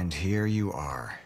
And here you are.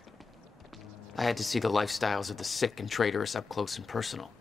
I had to see the lifestyles of the sick and traitorous up close and personal.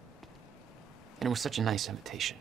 And it was such a nice invitation.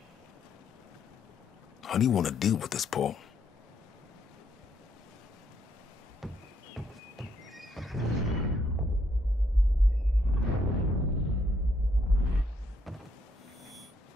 How do you want to deal with this, Paul?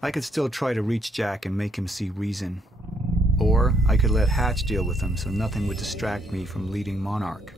I could still try to reach Jack and make him see reason. Or I could let Hatch deal with him so nothing would distract me from leading Monarch.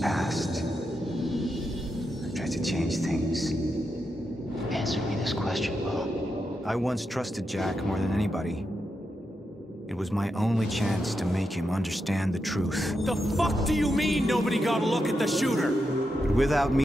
Past. I've tried to change things. Answer me this question, Bo. I once trusted Jack more than anybody. It was my only chance to make him understand the truth. The fuck do you mean nobody got a look at the shooter? But without me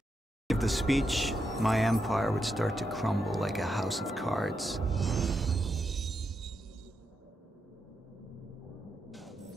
give the speech, my empire would start to crumble like a house of cards.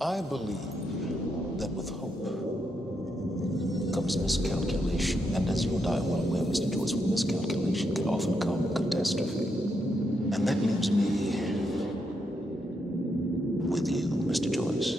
I believe that with hope comes miscalculation. And as you and I are well aware, Mr. Joyce, with miscalculation can often come catastrophe. And that leaves me with you, Mr. Joyce.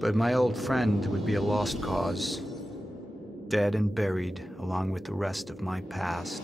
But my old friend would be a lost cause. Dead and buried, along with the rest of my past.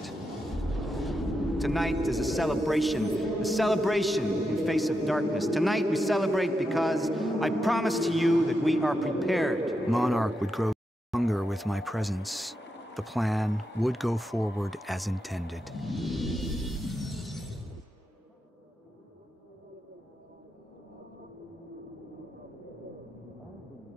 Tonight is a celebration, a celebration in face of darkness. Tonight we celebrate because I promise to you that we are prepared. Monarch would grow stronger with my presence. The plan would go forward as intended.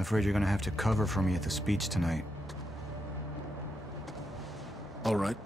I'm afraid you're gonna have to cover for me at the speech tonight. All right.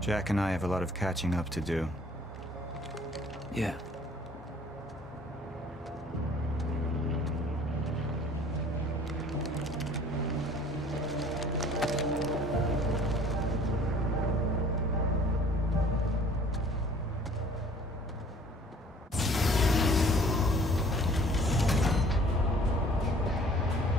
Jack and I have a lot of catching up to do. Yeah.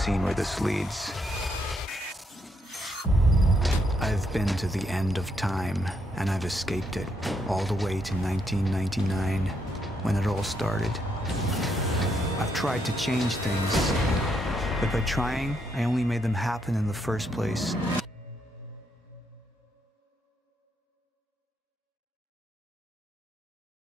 Seen where this leads. I've been to the end of time, and I've escaped it all the way to 1999, when it all started. I've tried to change things, but by trying, I only made them happen in the first place.